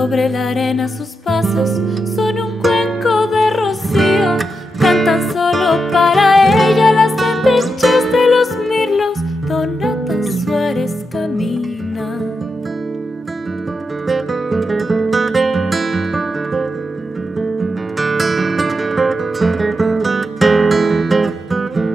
Sobre la arena sus pasos son un cuenco de rocío. Cantan solo para ella las antichas de los mirlos. Donata Suárez camina.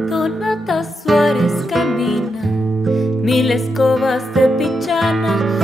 Donata Suárez camina, mil escobas de pichana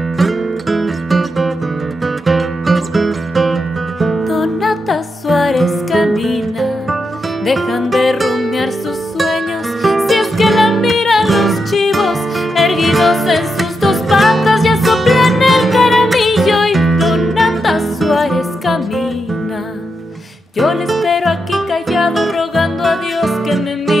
Dios que me mire.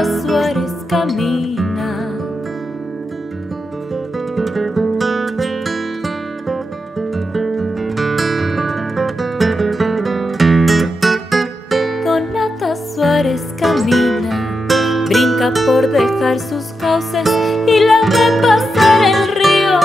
Suárez camina. Donata Suárez camina, brinca por dejar sus cauces y la ve pasar el río.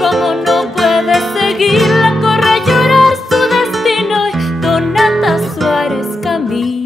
Como no puede seguirla, corre a llorar su destino Donata Suárez camina.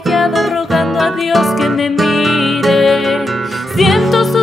callado rogando a Dios que me mire. Siento su